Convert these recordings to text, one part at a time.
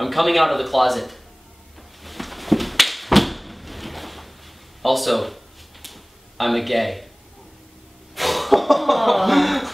I'm coming out of the closet. Also, I'm a gay. Oh,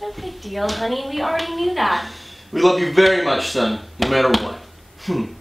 no big deal, honey. We already knew that. We love you very much, son, no matter what. Hmm.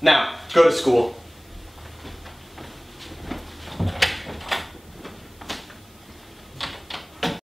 Now, go to school.